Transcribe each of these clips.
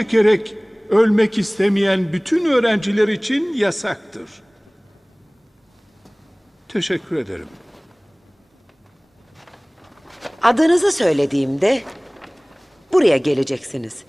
çekerek ölmek istemeyen bütün öğrenciler için yasaktır. Teşekkür ederim. Adınızı söylediğimde buraya geleceksiniz.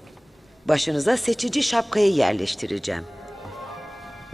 Başınıza seçici şapkayı yerleştireceğim.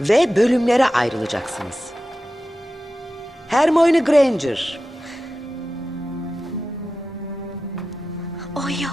Ve bölümlere ayrılacaksınız. Hermione Granger, Oyo.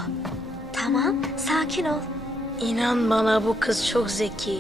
Tamam, sakin ol. İnan bana bu kız çok zeki.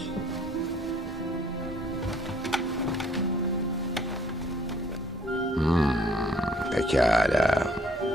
Pekala.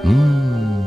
Hmm,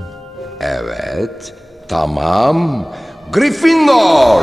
Evet. Tamam. Gryffindor.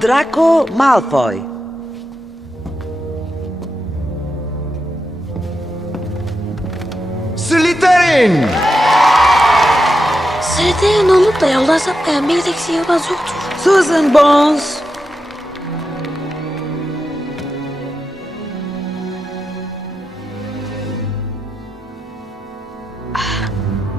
Draco Malfoy, Slytherin. Slytherin olup da yolda sapmayan bir tek sihirbaz yoktur. Susan Bones,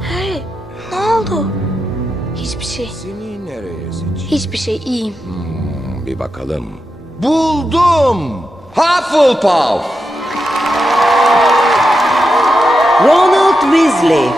Harry, ne oldu? Hiçbir şey. Seni nereye seçeyim? Hiçbir şey iyiyim. Bir bakalım. Buldum. Hufflepuff. Ronald Weasley,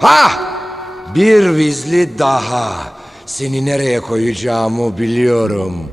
Ha! Bir Weasley daha. Seni nereye koyacağımı biliyorum.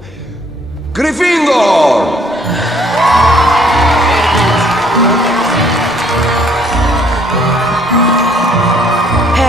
Gryffindor.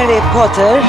Harry Potter,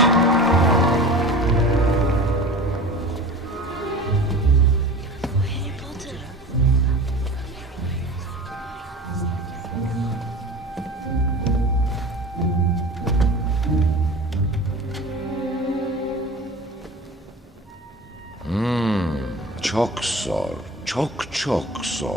Çok zor, çok çok zor.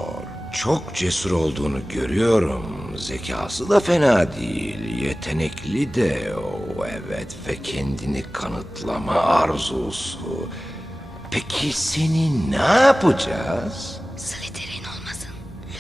Çok cesur olduğunu görüyorum. Zekası da fena değil. Yetenekli de o evet ve kendini kanıtlama arzusu. Peki seni ne yapacağız? Slytherin olmasın.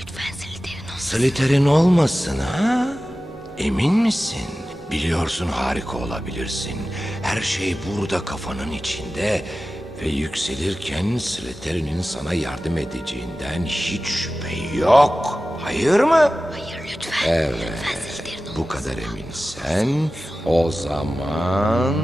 Lütfen Slytherin olmasın. Slytherin olmasın ha? Emin misin? Biliyorsun harika olabilirsin. Her şey burada kafanın içinde. Ve yükselirken Slytherin'in sana yardım edeceğinden hiç şüphe yok. Hayır mı? Hayır lütfen. Lütfen Slytherin olmasın. Bu kadar eminsen o zaman...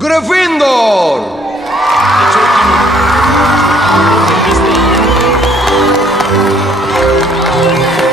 Gryffindor! lütfen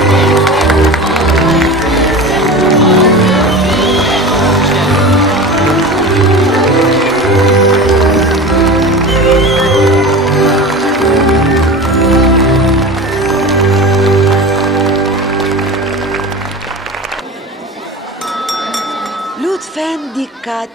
dikkat.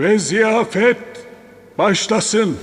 Ve ziyafet başlasın.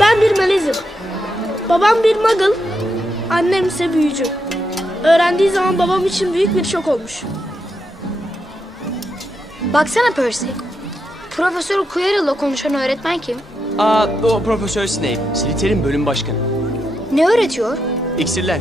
Ben bir melezim. Babam bir muggle, annem ise büyücü. Öğrendiği zaman babam için büyük bir şok olmuş. Baksana Percy. Profesör Quirrell'la konuşan öğretmen kim? Aa, o Profesör Snape, Slytherin bölüm başkanı. Ne öğretiyor? İksirler.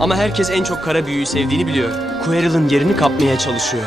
Ama herkes en çok kara büyüyü sevdiğini biliyor. Quirrell'ın yerini kapmaya çalışıyor.